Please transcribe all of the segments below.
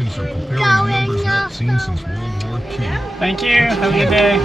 Americans are preparing numbers not seen since World War II. Thank you. Have a good day.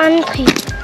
Alright,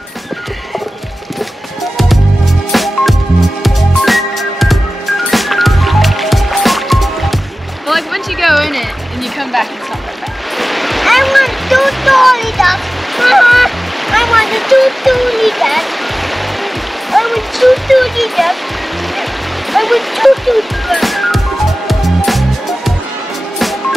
I want two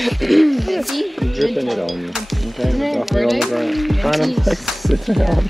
Dripping it on you. Okay, drop it on the ground. Find a place to sit down.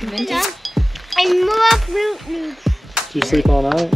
I love Froot Loops. Did you sleep all night?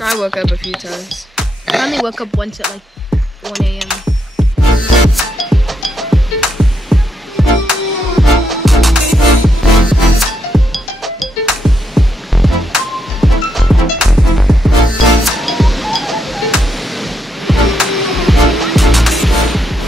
I woke up a few times. I only woke up once at like 1 a.m.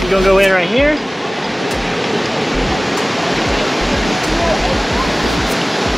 You gonna go in right here?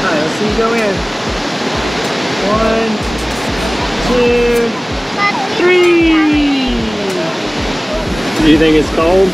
Alright, let's see you go in. One, two, three. Do you think it's cold?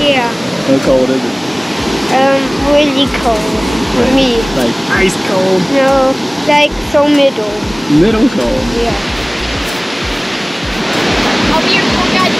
Yeah, How cold is it? um, really cold for me. Like ice cold, No, like so middle. middle cold. Yeah. I'll be your tour guide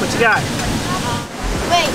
What you got? Wait,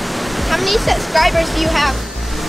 how many subscribers do you have?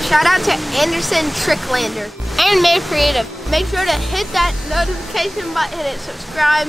Shout out to Anderson Tricklander and Made Creative. Make sure to hit that notification button and subscribe.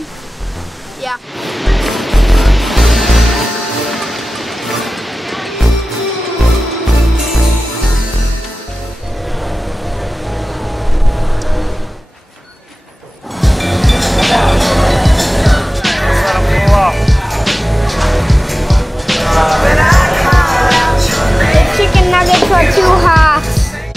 Yeah.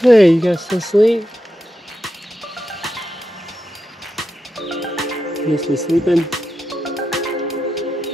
Hey, you guys still sleep? You still sleeping?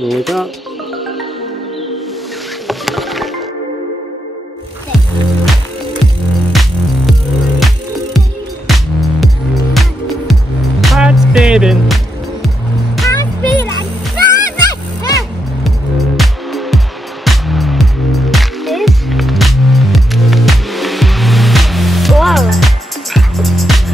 Wanna Wake up. Hot bathing.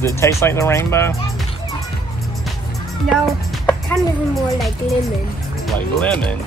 Does it taste like the rainbow? No, kind of more like lemon. Like lemon.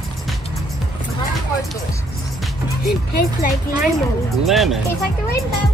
It tastes like lemon. Lemon. Tastes like the rainbow.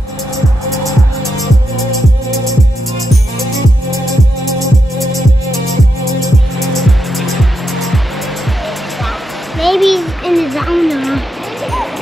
Maybe in the sauna.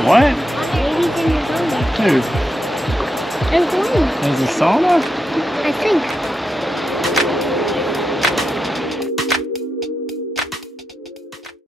What? Maybe in the sauna. Dude, Going. there's a sauna? I think.